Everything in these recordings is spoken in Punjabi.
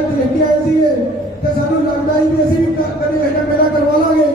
ਅੱਜ ਲੈ ਆਏ ਸੀਗੇ ਤੇ ਸਾਨੂੰ ਲੱਗਦਾ ਸੀ ਵੀ ਅਸੀਂ ਕਦੇ ਇਹਦਾ ਮੇਲਾ ਕਰਵਾ ਲਾਂਗੇ।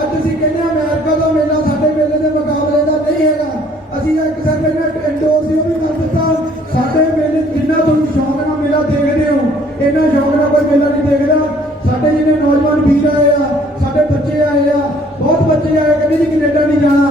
ਅੱਜ ਅਸੀਂ ਕਹਿੰਦੇ ਆ ਅਮਰੀਕਾ ਦਾ ਮੇਲਾ ਸਾਡੇ ਮੇਲੇ ਦੇ ਮੁਕਾਬਲੇ ਦਾ ਨਹੀਂ ਹੈਗਾ। ਅਸੀਂ ਇਹ ਕਿਸੇ ਨੇ ਇੰਡੋਰ ਸੀ, ਉਹ ਵੀ ਕਰ ਦਿੱਤਾ। ਸਾਡੇ ਮੇਲੇ ਜਿੰਨਾ ਤੁਸੀਂ ਸ਼ੌਕ ਨਾਲ ਮੇਲਾ ਦੇਖਦੇ ਹੋ ਇਹਨਾਂ ਸ਼ੌਕ ਨਾਲ ਕੋਈ ਮੇਲਾ ਨਹੀਂ ਦੇਖਦਾ। ਸਾਡੇ ਜਿਹੜੇ ਨੌਜਵਾਨ ਵੀਰ ਆਏ ਆ, ਸਾਡੇ ਬੱਚੇ ਆਏ ਆ, ਬਹੁਤ ਬੱਚੇ ਆਏ ਕਹਿੰਦੇ ਜੀ ਕੈਨੇਡਾ ਨਹੀਂ ਜਾਣਾ।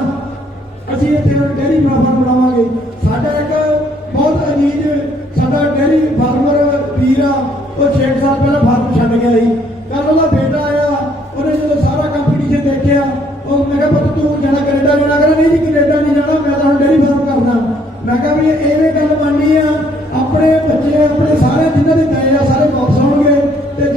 ਅਸੀਂ ਇੱਥੇ ਡੈਰੀ ਫਾਰਮ ਬਣਾਵਾਂਗੇ।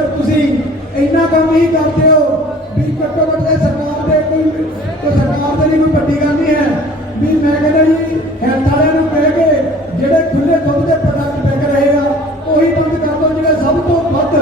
ਅਗਰ ਤੁਸੀਂ ਇੰਨਾ ਕੰਮ ਹੀ ਕਰਦੇ ਹੋ ਵੀ ਘੱਟੋ ਘੱਟ ਇਹ ਸਰਕਾਰ ਦੇ ਕੋਈ ਕੋਈ ਸਰਕਾਰ ਦੇ ਲਈ ਕੋਈ ਵੱਡੀ ਗੱਲ ਨਹੀਂ ਹੈ। ਵੀ ਮੈਂ ਕਹਿੰਦਾ ਜੀ ਹੈਲਥ ਵਾਲਿਆਂ ਨੂੰ ਕਹਿ ਕੇ ਜਿਹੜੇ ਖੁੱਲੇ ਦੁੱਧ ਦੇ ਪ੍ਰੋਡਕਟ ਵਿਕ ਰਹੇ ਆ, ਉਹੀ ਬੰਦ ਕਰ ਦੋ ਜਿਹੜਾ ਸਭ ਤੋਂ ਵੱਧ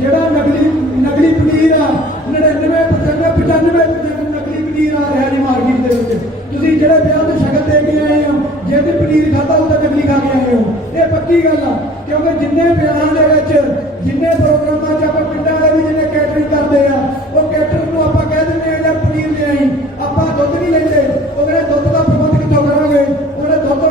ਜਿਹੜਾ ਨਕਲੀ ਨਕਲੀ ਪਨੀਰ ਆ 99% 95% ਨਕਲੀ ਪਨੀਰ ਆ ਰਿਹਾ ਜੀ ਮਾਰਕੀਟ ਦੇ ਵਿੱਚ। ਤੁਸੀਂ ਜਿਹੜੇ ਵਿਆਹ ਤੇ ਸ਼ਕਲ ਦੇ ਕੇ ਆਏ ਹੋ, ਜੇ ਤੇ ਪਨੀਰ ਖਾਦਾ ਤਾਂ ਨਕਲੀ ਖਾ ਕੇ ਆਏ ਹੋ। ਇਹ ਪੱਕੀ ਗੱਲ ਆ, ਕਿਉਂਕਿ ਜਿੰਨੇ ਵਿਆਹਾਂ ਦੇ ਵਿੱਚ, ਜਿੰਨੇ ਸਰੋਤ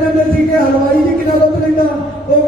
ਕਹਿੰਦੇ ਹੁੰਦੇ ਸੀ ਕਿ ਹਲਵਾਈ ਵੀ ਕਿਲੋ ਦੁੱਧ ਲੈਂਦਾ ਉਹ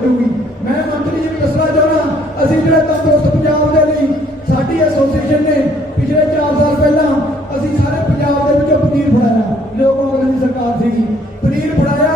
ਵਧੂਗੀ ਮੈਂ ਮੰਤਰੀ ਜੀ ਨੂੰ ਦੱਸਣਾ ਚਾਹਣਾ ਅਸੀਂ ਜਿਹੜਾ ਤੰਦਰੁਸਤ ਪੰਜਾਬ ਦੇ ਲਈ ਸਾਡੀ ਐਸੋਸੀਏਸ਼ਨ ਨੇ ਪਿਛਲੇ 4 ਸਾਲ ਪਹਿਲਾਂ ਅਸੀਂ ਸਾਰੇ ਪੰਜਾਬ ਦੇ ਵਿੱਚੋਂ ਪਨੀਰ ਫੜਾਇਆ। ਲੋਕ ਕਾਂਗਰਸ ਦੀ ਸਰਕਾਰ ਸੀਗੀ। ਪਨੀਰ ਫੜਾਇਆ,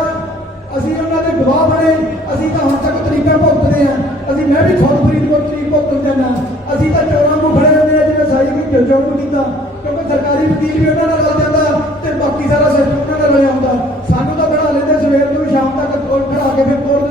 ਅਸੀਂ ਉਹਨਾਂ ਦੇ ਗਵਾਹ ਬਣੇ, ਅਸੀਂ ਤਾਂ ਹੁਣ ਤੱਕ ਤਰੀਕਾ ਭੁਗਤਦੇ ਆ ਅਸੀਂ ਮੈਂ ਵੀ ਖੁਦ ਫਰੀਦਕੋਟ ਤਰੀਕ ਭੁਗਤਦੇ ਨਾ ਅਸੀਂ ਤਾਂ ਚੋਰਾਂ ਨੂੰ ਫੜੇ ਹੁੰਦੇ ਆ ਜਿਵੇਂ ਸਾਈ ਨੂੰ ਜੋਜੋਂ ਨੂੰ ਕੀਤਾ। ਕਿਉਂਕਿ ਸਰਕਾਰੀ ਵਕੀਲ ਵੀ ਉਹਨਾਂ ਨਾਲ ਲੱਗ ਜਾਂਦਾ ਤੇ ਬਾਕੀ ਸਾਰਾ ਸਿਸਟਮ ਉਹਨਾਂ ਨਾਲ ਰਲਿਆ ਹੁੰਦਾ। ਸਾਨੂੰ ਤਾਂ ਬਣਾ ਲੈਂਦੇ ਸਵੇਰ ਤੋਂ ਸ਼ਾਮ ਤੱਕ ਕੋਲ ਖੜਾ ਕੇ ਫਿਰ ਕੋਲ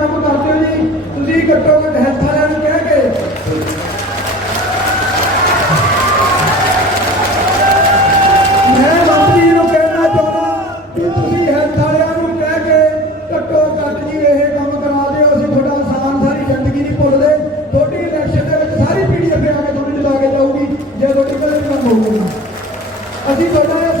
Así que,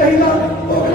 Leila.